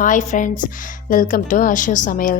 Hi friends welcome to Ashu சமையல்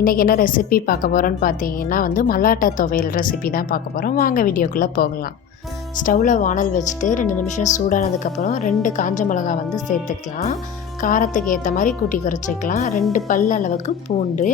இன்றைக்கி என்ன ரெசிபி பார்க்க போகிறோன்னு பார்த்தீங்கன்னா வந்து மல்லாட்டா துவையல் ரெசிபி தான் பார்க்க போகிறோம் வாங்க வீடியோக்குள்ளே போகலாம். ஸ்டவ்வில் வானல் வச்சுட்டு ரெண்டு நிமிஷம் சூடானதுக்கப்புறம் ரெண்டு காஞ்ச மிளகா வந்து சேர்த்துக்கலாம். காரத்துக்கு ஏற்ற மாதிரி கூட்டி குறைச்சிக்கலாம். ரெண்டு பல் அளவுக்கு பூண்டு.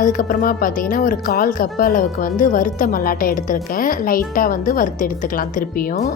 அதுக்கப்புறமா பார்த்தீங்கன்னா ஒரு கால் கப் அளவுக்கு வந்து வறுத்த மல்லாட்டை எடுத்திருக்கேன். லைட்டாக வந்து வறுத்து எடுத்துக்கலாம் திருப்பியும்.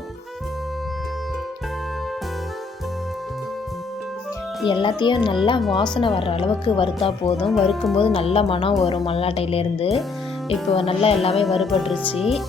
எல்லாத்தையும் நல்லா வாசனை வர்ற அளவுக்கு வறுத்தா போதும். வறுக்கும்போது நல்ல மனம் வரும் மல்லாட்டையிலேருந்து. இப்போ நல்லா எல்லாமே வறுபட்டுருச்சு.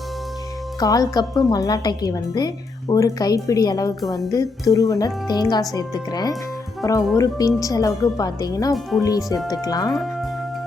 கால் கப்பு மல்லாட்டைக்கு வந்து ஒரு கைப்பிடி அளவுக்கு வந்து துருவின தேங்காய் சேர்த்துக்கிறேன். அப்புறம் ஒரு பிஞ்ச் அளவுக்கு பார்த்தீங்கன்னா புளி சேர்த்துக்கலாம்.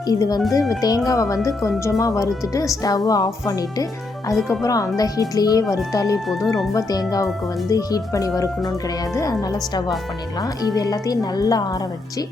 இது வந்து தேங்காவை வந்து கொஞ்சமாக வறுத்துட்டு ஸ்டவ்வை ஆஃப் பண்ணிவிட்டு அதுக்கப்புறம் அந்த ஹீட்லேயே வறுத்தாலே போதும். ரொம்ப தேங்காவுக்கு வந்து ஹீட் பண்ணி வறுக்கணும்னு கிடையாது. அதனால் ஸ்டவ் ஆஃப் பண்ணிடலாம். இது எல்லாத்தையும் நல்லா ஆற வச்சு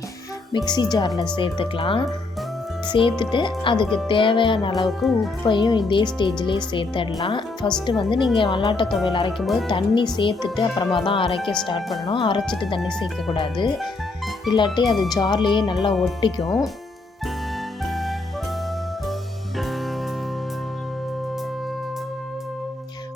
மிக்சி ஜாரில் சேர்த்துக்கலாம். சேர்த்துட்டு அதுக்கு தேவையான அளவுக்கு உப்பையும் இதே ஸ்டேஜ்லேயே சேர்த்துடலாம். ஃபஸ்ட்டு வந்து நீங்கள் மல்லாட்டை துவையல் அரைக்கும் போது தண்ணி சேர்த்துட்டு அப்புறமா தான் அரைக்க ஸ்டார்ட் பண்ணணும். அரைச்சிட்டு தண்ணி சேர்க்கக்கூடாது. இல்லாட்டி அது ஜார்லேயே நல்லா ஒட்டிக்கும்.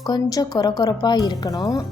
கொஞ்சம் குறை இருக்கணும்.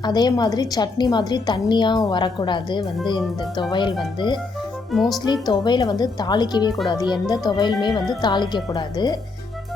அதே மாதிரி சட்னி மாதிரி தண்ணியாகவும் வரக்கூடாது. வந்து இந்த துவையல் வந்து. மோஸ்ட்லி துவையலை வந்து தாளிக்கவே கூடாது. எந்த துவையலுமே வந்து தாளிக்கக்கூடாது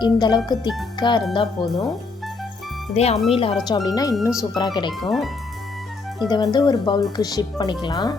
இந்த அளவுக்கு திக்காக இருந்தால் போதும். இதே அம்மியில் அரைச்சோம் அப்படின்னா இன்னும் சூப்பராக கிடைக்கும். இதை வந்து ஒரு பவுலுக்கு ஷிப் பண்ணிக்கலாம்.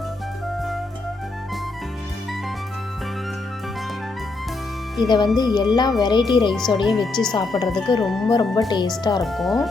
இதை வந்து எல்லா வெரைட்டி ரைஸோடையும் வச்சு சாப்பிட்றதுக்கு ரொம்ப ரொம்ப டேஸ்ட்டாக இருக்கும்.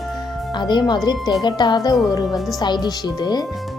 அதே மாதிரி திகட்டாத ஒரு வந்து சைட் டிஷ் இது.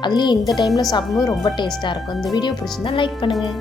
அதுலேயும் இந்த டைமில் சாப்பிடும்போது ரொம்ப டேஸ்ட்டாக இருக்கும். இந்த வீடியோ பிடிச்சிருந்தா லைக் பண்ணுங்கள்